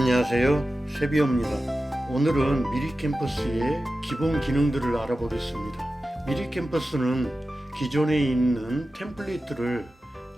안녕하세요. 세비오입니다. 오늘은 미리 캠퍼스의 기본 기능들을 알아보겠습니다. 미리 캠퍼스는 기존에 있는 템플릿들을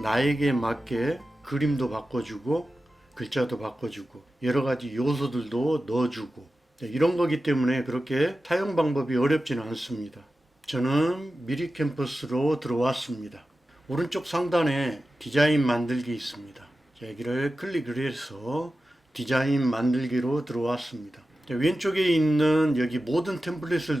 나에게 맞게 그림도 바꿔주고 글자도 바꿔주고 여러 가지 요소들도 넣어주고 네, 이런 거기 때문에 그렇게 사용 방법이 어렵지는 않습니다. 저는 미리 캠퍼스로 들어왔습니다. 오른쪽 상단에 디자인 만들기 있습니다. 자, 여기를 클릭을 해서 디자인 만들기로 들어왔습니다. 자, 왼쪽에 있는 여기 모든 템플릿을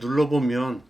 눌러보면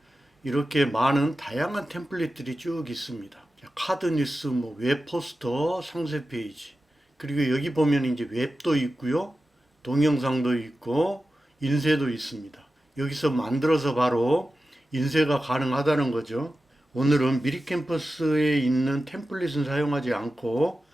이렇게 많은 다양한 템플릿들이 쭉 있습니다. 자, 카드 뉴스, 뭐 웹 포스터, 상세 페이지. 그리고 여기 보면 이제 웹도 있고요. 동영상도 있고 인쇄도 있습니다. 여기서 만들어서 바로 인쇄가 가능하다는 거죠. 오늘은 미리 캠퍼스에 있는 템플릿은 사용하지 않고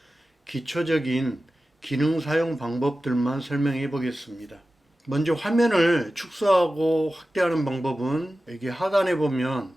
기초적인 기능 사용 방법들만 설명해 보겠습니다. 먼저 화면을 축소하고 확대하는 방법은 여기 하단에 보면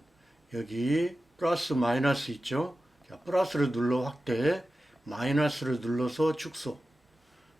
여기 플러스 마이너스 있죠. 자, 플러스를 눌러 확대, 마이너스를 눌러서 축소.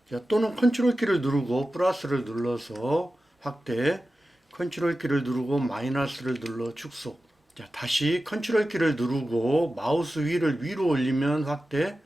자, 또는 컨트롤 키를 누르고 플러스를 눌러서 확대, 컨트롤 키를 누르고 마이너스를 눌러 축소. 자, 다시 컨트롤 키를 누르고 마우스 휠을 위로 올리면 확대,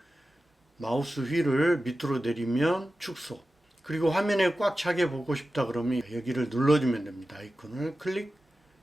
마우스 휠을 밑으로 내리면 축소. 그리고 화면에 꽉 차게 보고 싶다 그러면 여기를 눌러주면 됩니다. 아이콘을 클릭.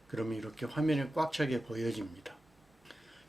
그러면 이렇게 화면에 꽉 차게 보여집니다.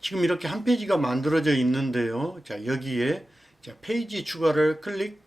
지금 이렇게 한 페이지가 만들어져 있는데요. 자, 여기에 자, 페이지 추가를 클릭.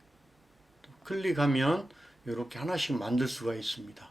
클릭하면 이렇게 하나씩 만들 수가 있습니다.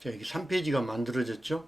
자, 여기 3페이지가 만들어졌죠?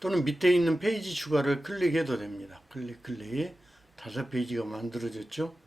또는 밑에 있는 페이지 추가를 클릭해도 됩니다. 클릭, 클릭. 다섯 페이지가 만들어졌죠?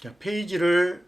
자, 페이지를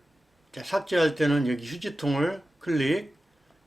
자, 삭제할 때는 여기 휴지통을 클릭.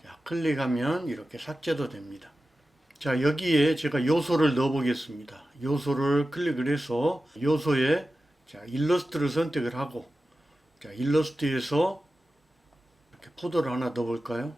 자, 클릭하면 이렇게 삭제도 됩니다. 자, 여기에 제가 요소를 넣어 보겠습니다. 요소를 클릭을 해서 요소에 자, 일러스트를 선택을 하고 자, 일러스트에서 이렇게 포도를 하나 넣어 볼까요?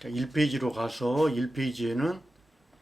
자, 1페이지로 가서 1페이지에는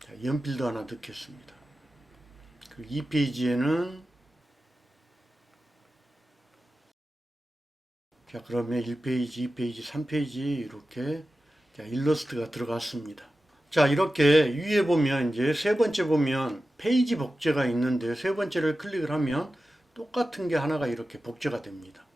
자, 연필도 하나 넣겠습니다. 그리고 2페이지에는 자, 그러면 1페이지, 2페이지, 3페이지 이렇게 자, 일러스트가 들어갔습니다. 자, 이렇게 위에 보면 이제 세 번째 보면 페이지 복제가 있는데 세 번째를 클릭을 하면 똑같은 게 하나가 이렇게 복제가 됩니다.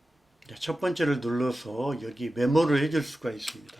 자, 첫 번째를 눌러서 여기 메모를 해줄 수가 있습니다.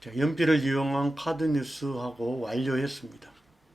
자, 연필을 이용한 카드 뉴스하고 완료했습니다.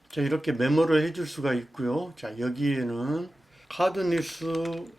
자, 이렇게 메모를 해줄 수가 있고요. 자, 여기에는 카드 뉴스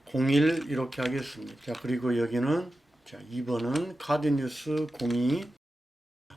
01 이렇게 하겠습니다. 자, 그리고 여기는 자, 2번은 카드 뉴스 02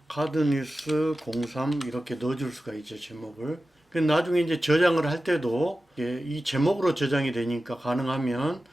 카드 뉴스 03 이렇게 넣어줄 수가 있죠, 제목을. 그 나중에 이제 저장을 할 때도 예, 이 제목으로 저장이 되니까 가능하면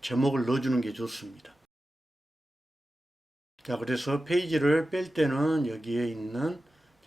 제목을 넣어주는 게 좋습니다. 자, 그래서 페이지를 뺄 때는 여기에 있는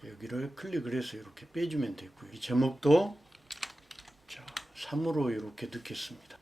여기를 클릭을 해서 이렇게 빼주면 되고요. 이 제목도 자, 3으로 이렇게 넣겠습니다.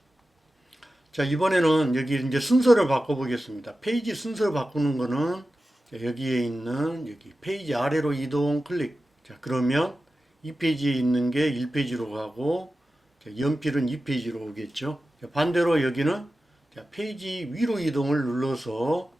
자, 이번에는 여기 이제 순서를 바꿔보겠습니다. 페이지 순서를 바꾸는 거는 자, 여기에 있는 여기 페이지 아래로 이동 클릭. 자, 그러면 이 페이지에 있는 게 1페이지로 가고 자, 연필은 2페이지로 오겠죠. 자, 반대로 여기는 자, 페이지 위로 이동을 눌러서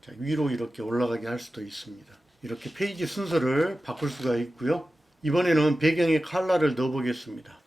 자, 위로 이렇게 올라가게 할 수도 있습니다. 이렇게 페이지 순서를 바꿀 수가 있고요. 이번에는 배경의 컬러를 넣어 보겠습니다.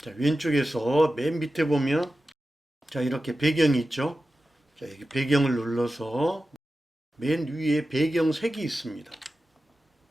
자, 왼쪽에서 맨 밑에 보면 자, 이렇게 배경이 있죠. 자, 여기 배경을 눌러서 맨 위에 배경 색이 있습니다.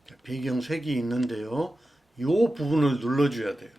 자, 배경 색이 있는데요. 이 부분을 눌러줘야 돼요.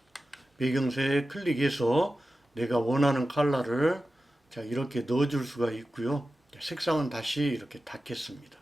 배경색 클릭해서 내가 원하는 컬러를 자, 이렇게 넣어줄 수가 있고요. 자, 색상은 다시 이렇게 닫겠습니다.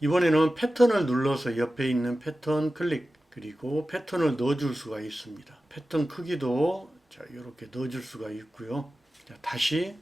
이번에는 패턴을 눌러서 옆에 있는 패턴 클릭 그리고 패턴을 넣어줄 수가 있습니다. 패턴 크기도 자, 이렇게 넣어줄 수가 있고요. 자, 다시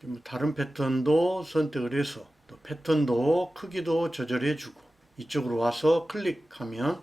좀 다른 패턴도 선택을 해서 또 패턴도 크기도 조절해 주고 이쪽으로 와서 클릭하면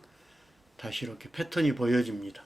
다시 이렇게 패턴이 보여집니다.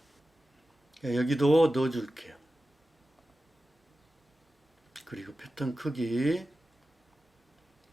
자, 여기도 넣어 줄게요. 그리고 패턴 크기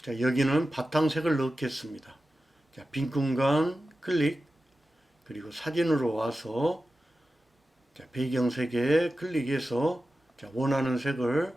자, 여기는 바탕색을 넣겠습니다. 자, 빈 공간 클릭 그리고 사진으로 와서 자, 배경색에 클릭해서 자, 원하는 색을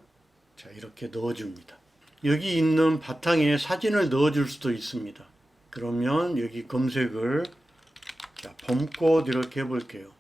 자, 이렇게 넣어줍니다. 여기 있는 바탕에 사진을 넣어줄 수도 있습니다. 그러면 여기 검색을 자, 봄꽃 이렇게 해볼게요.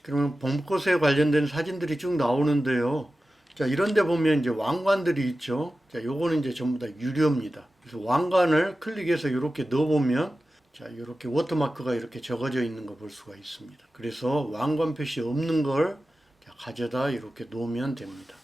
그러면 봄꽃에 관련된 사진들이 쭉 나오는데요. 자, 이런 데 보면 이제 왕관들이 있죠. 자, 요거는 이제 전부 다 유료입니다. 그래서 왕관을 클릭해서 이렇게 넣어보면 자, 이렇게 워터마크가 이렇게 적어져 있는 거 볼 수가 있습니다. 그래서 왕관 표시 없는 걸 자, 가져다 이렇게 놓으면 됩니다.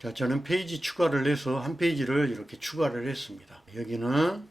자, 저는 페이지 추가를 해서 한 페이지를 이렇게 추가를 했습니다. 여기는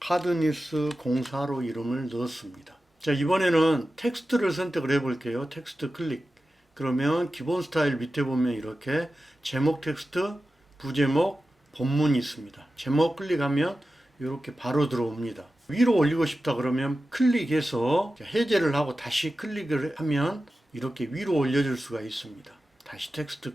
카드니스 공사로 이름을 넣었습니다. 자, 이번에는 텍스트를 선택을 해 볼게요. 텍스트 클릭. 그러면 기본 스타일 밑에 보면 이렇게 제목 텍스트, 부제목, 본문이 있습니다. 제목 클릭하면 이렇게 바로 들어옵니다. 위로 올리고 싶다 그러면 클릭해서 해제를 하고 다시 클릭을 하면 이렇게 위로 올려줄 수가 있습니다. 다시 텍스트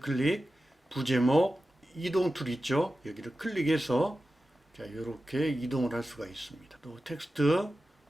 클릭, 부제목, 이동 툴 있죠? 여기를 클릭해서 자, 이렇게 이동을 할 수가 있습니다. 또 텍스트,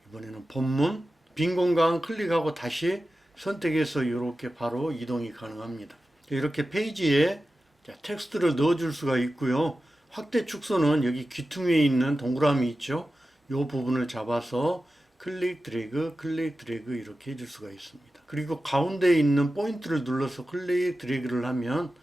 이번에는 본문, 빈 공간 클릭하고 다시 선택해서 이렇게 바로 이동이 가능합니다. 이렇게 페이지에 자, 텍스트를 넣어줄 수가 있고요. 확대 축소는 여기 귀퉁이에 있는 동그라미 있죠? 이 부분을 잡아서 클릭 드래그 클릭 드래그 이렇게 해줄 수가 있습니다. 그리고 가운데에 있는 포인트를 눌러서 클릭 드래그를 하면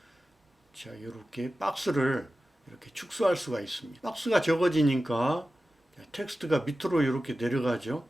자 이렇게 박스를 이렇게 축소할 수가 있습니다. 박스가 적어지니까 자, 텍스트가 밑으로 이렇게 내려가죠.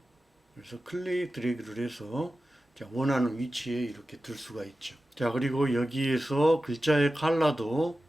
그래서 클릭 드래그를 해서 자, 원하는 위치에 이렇게 들 수가 있죠. 자 그리고 여기에서 글자의 컬러도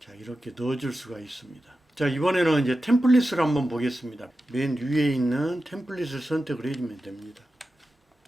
자 이렇게 넣어줄 수가 있습니다. 자 이번에는 이제 템플릿을 한번 보겠습니다. 맨 위에 있는 템플릿을 선택을 해주면 됩니다.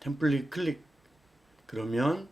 템플릿 클릭 그러면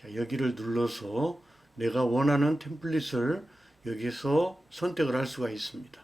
자 여기를 눌러서 내가 원하는 템플릿을 여기서 선택을 할 수가 있습니다.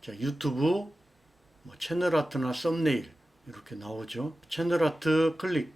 자 유튜브 뭐 채널 아트나 썸네일 이렇게 나오죠. 채널 아트 클릭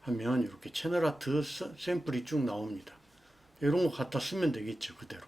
하면 이렇게 채널 아트 서- 샘플이 쭉 나옵니다. 이런 거 갖다 쓰면 되겠죠 그대로.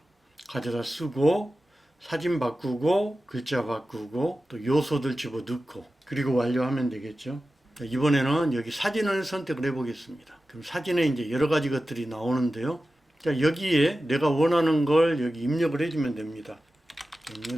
가져다 쓰고 사진 바꾸고 글자 바꾸고 또 요소들 집어 넣고 그리고 완료하면 되겠죠. 자, 이번에는 여기 사진을 선택을 해 보겠습니다. 그럼 사진에 이제 여러 가지 것들이 나오는데요. 자, 여기에 내가 원하는 걸 여기 입력을 해주면 됩니다.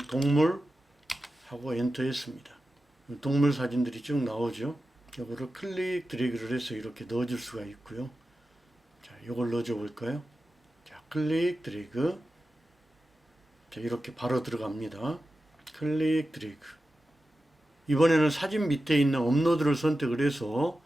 동물 하고 엔터 했습니다. 동물 사진들이 쭉 나오죠. 이거를 클릭 드래그를 해서 이렇게 넣어줄 수가 있고요. 자, 이걸 넣어줘 볼까요? 자, 클릭 드래그 자, 이렇게 바로 들어갑니다. 클릭 드래그. 이번에는 사진 밑에 있는 업로드를 선택을 해서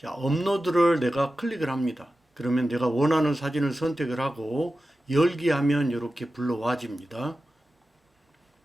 자, 업로드를 내가 클릭을 합니다. 그러면 내가 원하는 사진을 선택을 하고 열기 하면 이렇게 불러와집니다.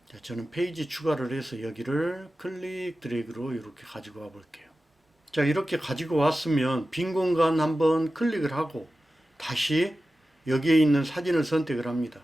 자, 저는 페이지 추가를 해서 여기를 클릭 드래그로 이렇게 가지고 와 볼게요. 자, 이렇게 가지고 왔으면 빈 공간 한번 클릭을 하고 다시 여기에 있는 사진을 선택을 합니다.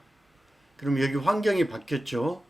그럼 여기 환경이 바뀌었죠.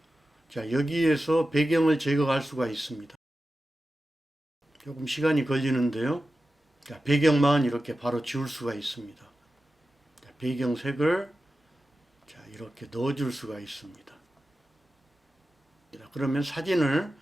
자, 여기에서 배경을 제거할 수가 있습니다. 조금 시간이 걸리는데요. 자, 배경만 이렇게 바로 지울 수가 있습니다. 자, 배경색을 자, 이렇게 넣어줄 수가 있습니다. 자, 그러면 사진을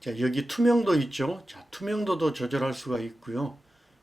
자, 여기 투명도 있죠. 자, 투명도도 조절할 수가 있고요.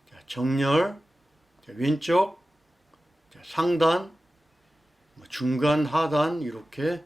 자, 정렬, 자, 왼쪽, 자, 상단, 뭐 중간, 하단 이렇게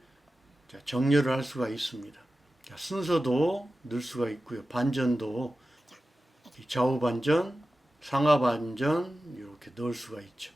자, 정렬을 할 수가 있습니다. 자, 순서도 넣을 수가 있고요. 반전도 이 좌우 반전, 상하 반전 이렇게 넣을 수가 있죠.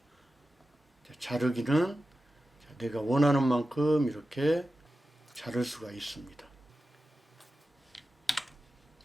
자, 자르기는 자, 내가 원하는 만큼 이렇게 자를 수가 있습니다.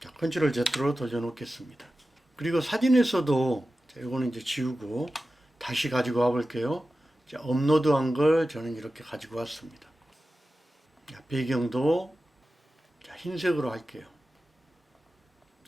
자, 컨트롤 Z로 돌려놓겠습니다. 그리고 사진에서도 자, 이거는 이제 지우고 다시 가지고 와 볼게요. 자, 업로드한 걸 저는 이렇게 가지고 왔습니다. 자, 배경도 자, 흰색으로 할게요.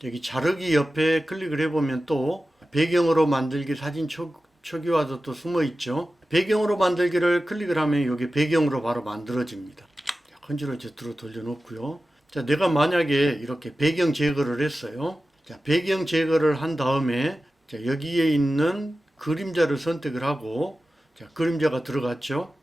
여기 자르기 옆에 클릭을 해보면 또 배경으로 만들기 사진 초, 초기화도 또 숨어 있죠. 배경으로 만들기를 클릭을 하면 여기 배경으로 바로 만들어집니다. 자, 컨트롤 Z로 돌려놓고요. 자, 내가 만약에 이렇게 배경 제거를 했어요. 자, 배경 제거를 한 다음에 자, 여기에 있는 그림자를 선택을 하고 자, 그림자가 들어갔죠.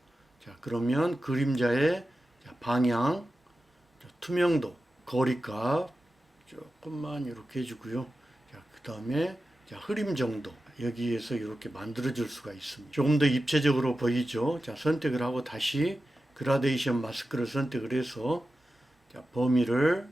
자, 그러면 그림자의 자, 방향, 자, 투명도, 거리값 조금만 이렇게 해주고요. 자, 그 다음에 자, 흐림 정도 여기에서 이렇게 만들어 줄 수가 있습니다. 조금 더 입체적으로 보이죠. 자, 선택을 하고 다시 그라데이션 마스크를 선택을 해서 자, 범위를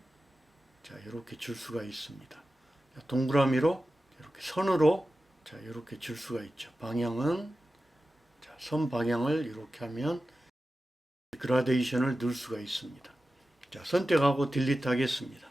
자, 이렇게 줄 수가 있습니다. 자, 동그라미로 이렇게 선으로 자, 이렇게 줄 수가 있죠. 방향은 자, 선 방향을 이렇게 하면 그라데이션을 넣을 수가 있습니다. 자, 선택하고 딜리트 하겠습니다.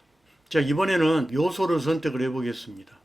자, 이번에는 요소를 선택을 해 보겠습니다.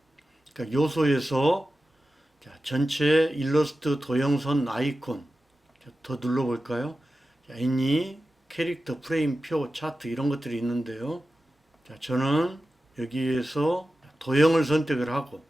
그러니까 요소에서 자, 전체 일러스트 도형선 아이콘 자, 더 눌러 볼까요? 자, 애니, 캐릭터, 프레임, 표, 차트 이런 것들이 있는데요. 자, 저는 여기에서 도형을 선택을 하고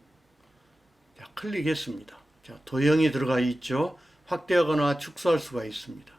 자, 클릭했습니다. 자, 도형이 들어가 있죠. 확대하거나 축소할 수가 있습니다.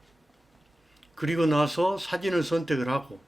그리고 나서 사진을 선택을 하고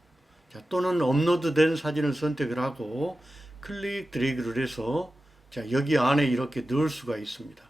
자, 또는 업로드된 사진을 선택을 하고 클릭 드래그를 해서 자, 여기 안에 이렇게 넣을 수가 있습니다.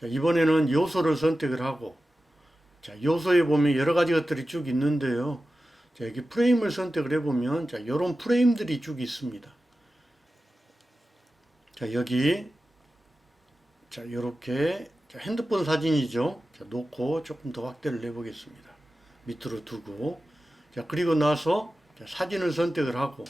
자, 이번에는 요소를 선택을 하고 자, 요소에 보면 여러 가지 것들이 쭉 있는데요. 자, 여기 프레임을 선택을 해보면, 자, 요런 프레임들이 쭉 있습니다. 자, 여기, 자, 요렇게, 자, 핸드폰 사진이죠. 자, 놓고 조금 더 확대를 해보겠습니다. 밑으로 두고, 자, 그리고 나서, 자, 사진을 선택을 하고,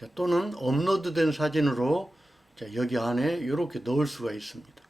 자, 또는 업로드된 사진으로, 자, 여기 안에 요렇게 넣을 수가 있습니다.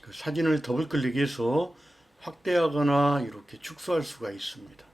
그 사진을 더블 클릭해서 확대하거나 이렇게 축소할 수가 있습니다.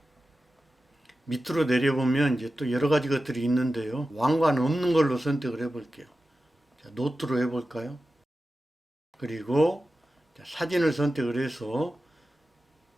밑으로 내려보면 이제 또 여러 가지 것들이 있는데요. 왕관 없는 걸로 선택을 해볼게요. 자, 노트로 해볼까요? 그리고 자, 사진을 선택을 해서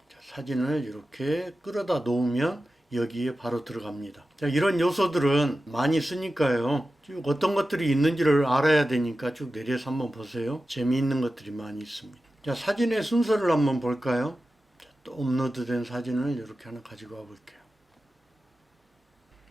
자, 사진을 이렇게 끌어다 놓으면 여기에 바로 들어갑니다. 자, 이런 요소들은 많이 쓰니까요. 쭉 어떤 것들이 있는지를 알아야 되니까 쭉 내려서 한번 보세요. 재미있는 것들이 많이 있습니다. 자, 사진의 순서를 한번 볼까요? 자, 또 업로드된 사진을 이렇게 하나 가지고 와 볼게요.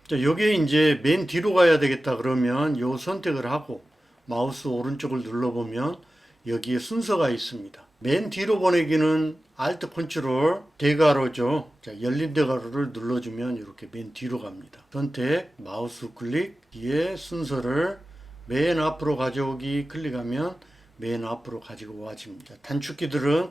자, 여기에 이제 맨 뒤로 가야 되겠다 그러면 요 선택을 하고 마우스 오른쪽을 눌러보면 여기에 순서가 있습니다. 맨 뒤로 보내기는 Alt 컨트롤 대괄호죠. 자, 열린 대괄호를 눌러주면 이렇게 맨 뒤로 갑니다. 선택, 마우스 클릭, 뒤에 순서를 맨 앞으로 가져오기 클릭하면 맨 앞으로 가지고 와집니다. 단축키들은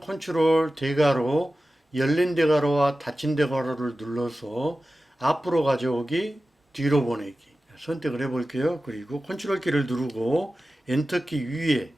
컨트롤 대괄호, 열린 대괄호와 닫힌 대괄호를 눌러서 앞으로 가져오기, 뒤로 보내기 선택을 해볼게요. 그리고 컨트롤 키를 누르고 엔터키 위에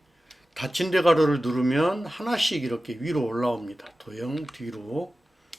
닫힌 대괄호를 누르면 하나씩 이렇게 위로 올라옵니다. 도형 뒤로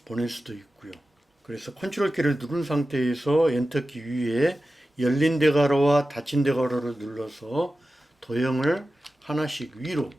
보낼 수도 있고요. 그래서 컨트롤 키를 누른 상태에서 엔터키 위에 열린 대괄호와 닫힌 대괄호를 눌러서 도형을 하나씩 위로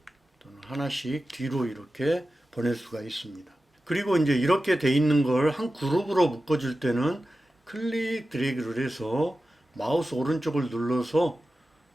또는 하나씩 뒤로 이렇게 보낼 수가 있습니다. 그리고 이제 이렇게 돼 있는 걸 한 그룹으로 묶어줄 때는 클릭 드래그를 해서 마우스 오른쪽을 눌러서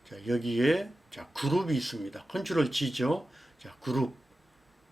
자, 여기에 자, 그룹이 있습니다. 컨트롤 G죠. 자, 그룹.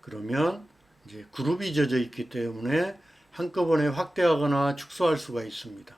그러면 이제 그룹이 젖어 있기 때문에 한꺼번에 확대하거나 축소할 수가 있습니다.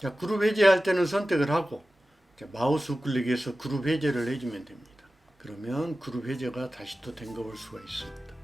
자, 그룹 해제할 때는 선택을 하고 자, 마우스 우클릭해서 그룹 해제를 해주면 됩니다. 그러면 그룹 해제가 다시 또볼 수가 있습니다.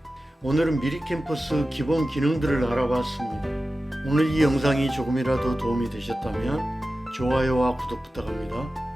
오늘은 미리 캠퍼스 기본 기능들을 알아봤습니다. 오늘 이 영상이 조금이라도 도움이 되셨다면 좋아요와 구독 부탁합니다.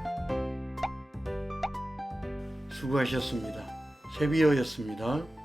수고하셨습니다. 세비어였습니다.